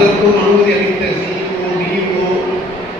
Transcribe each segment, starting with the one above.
அதற்கும் அனுமதி அளித்த சிஇஓ டிஇஓ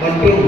மற்றும்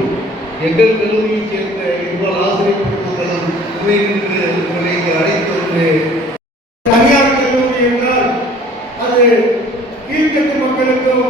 எங்கள் கல்லூரியை சேர்ந்த இவ்வாறு ஆசிரியர் பெருமக்களும் உங்களை அழைத்து வந்து தனியார் கல்லூரி என்றால் அது கீழ்கட்டு மக்களுக்கும்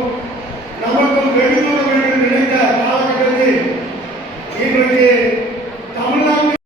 நமக்கும் வெகுதூரம் என்று நினைத்த காலகட்டத்தில் இன்றைக்கு தமிழ்நாட்டில்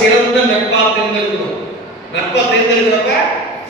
சிறந்த நட்பா தேர்ந்தெடுக்கிறோம் நட்பா தேர்ந்தெடுக்கிறப்ப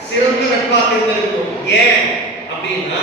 சிறந்த நட்பா தேர்ந்தெடுக்கிறோம் ஏன்? அப்படின்னா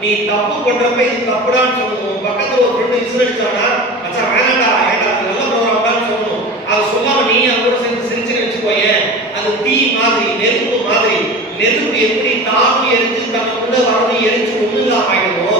நீ தப்பு பண்றப்ப இது தப்புடான்னு சொல்லணும் பக்கத்துல ஒரு ஃப்ரெண்டு விசிலடிச்சானா மச்சான் வேணாடா ஏண்டா அது நல்ல ப்ரோக்ராம்டான்னு சொல்லணும் அதை சொல்லாம நீ அது கூட சேர்ந்து செஞ்சு வச்சுக்கோயேன். அது தீ மாதிரி நெருப்பு மாதிரி. நெருப்பு எப்படி தாக்கி எரிஞ்சு தனக்குள்ள வரணும் எரிஞ்சு ஒண்ணு இல்லாம ஆயிடுமோ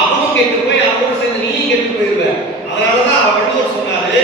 அவனும் கெட்டு போய் அவனோட சேர்ந்து நீயும் கெட்டு போயிருவ அதனாலதான் அவர் சொன்னாரு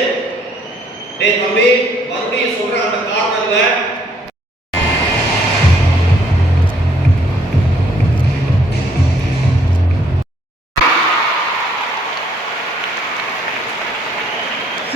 டேய் தம்பி மறுபடியும் சொல்ற அந்த காரணங்களை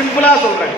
சிம்பிளா சொல்றேன்.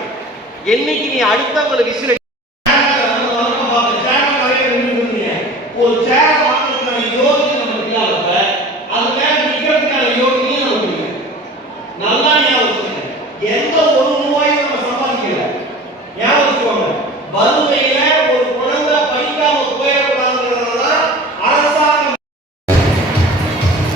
என்னைக்கு நீ அடுத்தவங்களை விசில்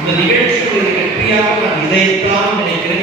இந்த நிகழ்ச்சியுடைய வெற்றியாக நான் இதைத்தான் நினைக்கிறேன்